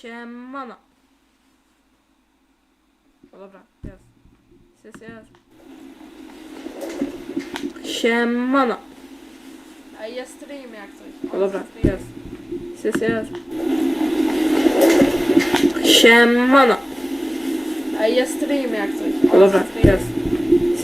Siemano. O dobra, jest. Jest, jest. Siemano. A jest stream jak coś. O dobra, jest. Jest, jest. Siemano. A jest stream jak coś. O dobra, jest.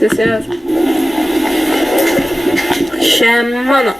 Jest, jest. Siemano.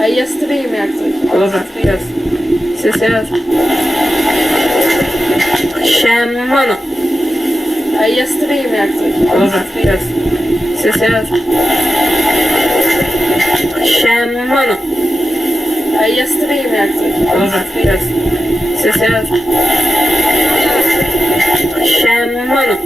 A jest stream jak coś. O dobra, jest. Ses yazdım. Şemmano. Ay yastırayım artık. Olur. Yaz. Ses yazdım. Şemmano. Ay yastırayım artık. Olur. Yaz. Ses yazdım. Şemmano.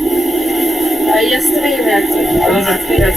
Ay yastırayım artık. Olur. Yaz.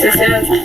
Ses yazdım.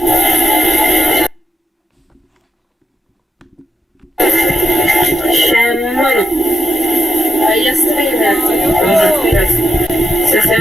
Есть время. Сейчас я